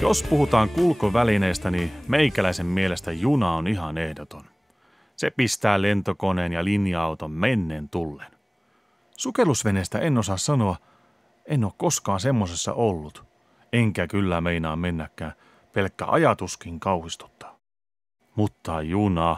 Jos puhutaan kulkovälineistä, niin meikäläisen mielestä juna on ihan ehdoton. Se pistää lentokoneen ja linja-auton mennen tullen. Sukellusveneestä en osaa sanoa, en ole koskaan semmosessa ollut. Enkä kyllä meinaa mennäkään, pelkkä ajatuskin kauhistuttaa. Mutta juna,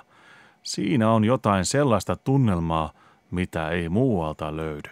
siinä on jotain sellaista tunnelmaa, mitä ei muualta löydy.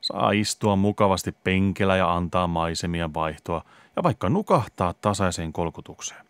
Saa istua mukavasti penkellä ja antaa maisemia vaihtoa ja vaikka nukahtaa tasaiseen kolkutukseen.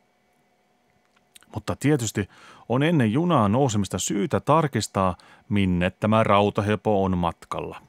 Mutta tietysti on ennen junaa nousemista syytä tarkistaa, minne tämä rautahepo on matkalla.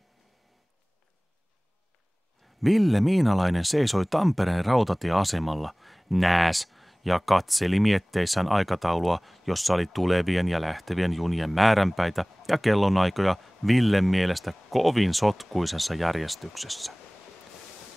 Ville Miinalainen seisoi Tampereen rautatieasemalla, nääs, ja katseli mietteissään aikataulua, jossa oli tulevien ja lähtevien junien määränpäitä ja kellonaikoja Villen mielestä kovin sotkuisessa järjestyksessä.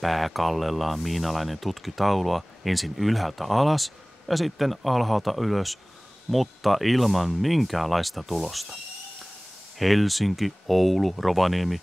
Pääkallellaan miinalainen tutki taulua ensin ylhäältä alas ja sitten alhaalta ylös, mutta ilman minkäänlaista tulosta. Helsinki, Oulu, Rovaniemi,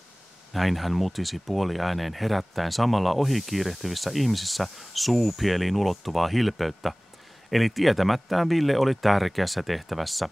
näin hän mutisi puoli ääneen herättäen samalla ohikiirehtivissä ihmisissä suupieliin ulottuvaa hilpeyttä – Eli tietämättään Ville oli tärkeässä tehtävässä,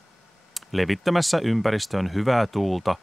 levittämässä ympäristöön hyvää tuulta,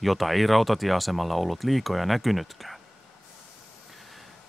jota ei rautatieasemalla ollut liikoja näkynytkään.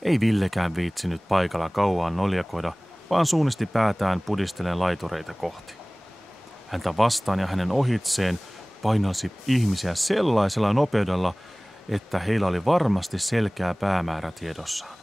Ei Villekään viitsinyt paikalla kauan noljakoida, vaan suunnisti päätään pudistelen laitureita kohti. Häntä vastaan ja hänen ohitseen painasi ihmisiä sellaisella nopeudella, että heillä oli varmasti selkeä päämäärä tiedossaan.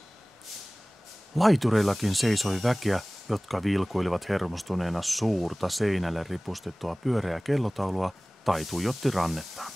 Laitureillakin seisoi väkeä, jotka vilkuilivat hermostuneena suurta seinälle ripustettua pyöreää kellotaulua tai tuijotti rannettaan.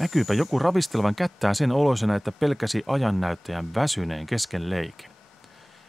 Näkyypä joku ravistelevan kättään sen oloisena, että pelkäsi ajannäyttäjän väsyneen kesken leikin.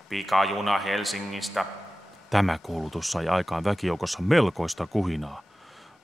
Pikajuna Helsingistä. Tämä kuulutus sai aikaan väkijoukossa melkoista kuhinaa.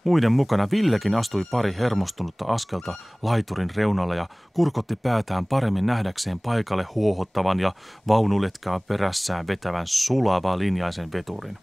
Muiden mukana Villekin astui pari hermostunutta askelta laiturin reunalla ja kurkotti päätään paremmin nähdäkseen paikalle huohottavan ja vaunuletkaa perässään vetävän sulava linjaisen veturin.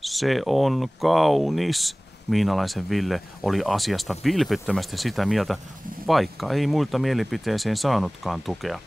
Se on kaunis, Miinalaisen Ville oli asiasta vilpittömästi sitä mieltä, vaikka ei muilta mielipiteeseen saanutkaan tukea.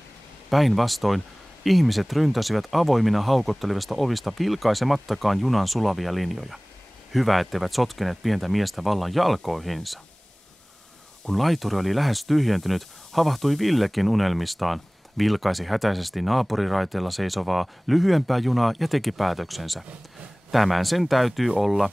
Päinvastoin ihmiset ryntäsivät avoimina haukottelevista ovista vilkaisemattakaan junan sulavia linjoja. Hyvä, etteivät sotkeneet pientä miestä vallan jalkoihinsa. Kun laituri oli lähes tyhjentynyt, havahtui Villekin unelmistaan, vilkaisi hätäisesti naapuriraiteella seisovaa lyhyempää junaa ja teki päätöksensä. Tämän sen täytyy olla,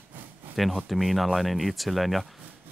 tenhotti miinalainen itselleen ja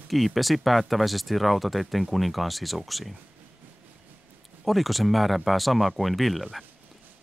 kiipesi päättäväisesti rautateitten kuninkaan sisuksiin. Oliko sen määränpää sama kuin Villelle?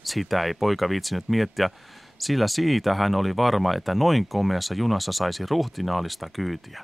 Sitä ei poika viitsinyt miettiä, sillä siitä hän oli varma, että noin komeassa junassa saisi ruhtinaalista kyytiä.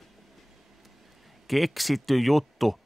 Keksitty juttu,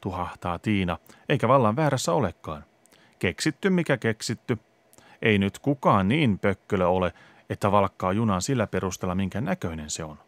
tuhahtaa Tiina, eikä vallan väärässä olekaan. Keksitty mikä keksitty. Ei nyt kukaan niin pökkölö ole, että valkkaa junan sillä perusteella, minkä näköinen se on.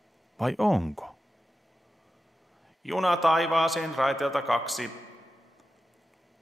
Vai onko? Juna taivaaseen raiteelta kaksi.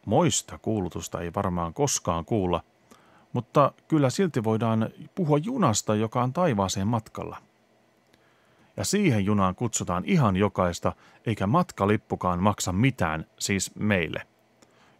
Moista kuulutusta ei varmaan koskaan kuulla – mutta kyllä silti voidaan puhua junasta, joka on taivaaseen matkalla. Ja siihen junaan kutsutaan ihan jokaista, eikä matkalippukaan maksa mitään, siis meille.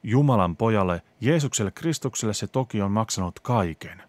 Jumalan pojalle, Jeesukselle Kristukselle se toki on maksanut kaiken.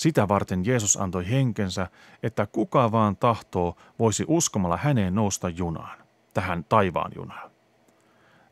Sitä varten Jeesus antoi henkensä, että kuka vaan tahtoo voisi uskomalla häneen nousta junaan, tähän taivaan junaan.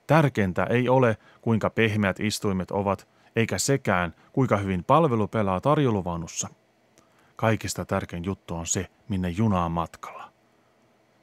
Tärkeintä ei ole, kuinka pehmeät istuimet ovat – eikä sekään, kuinka hyvin palvelu pelaa tarjoluvaunussa. Kaikista tärkein juttu on se, minne juna on matkalla.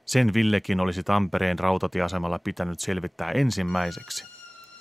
Sen Villekin olisi Tampereen rautatieasemalla pitänyt selvittää ensimmäiseksi.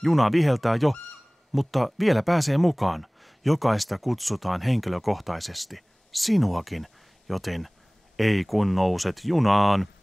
Juna viheltää jo, mutta vielä pääsee mukaan. Jokaista kutsutaan henkilökohtaisesti, sinuakin, joten ei kun nouset junaan –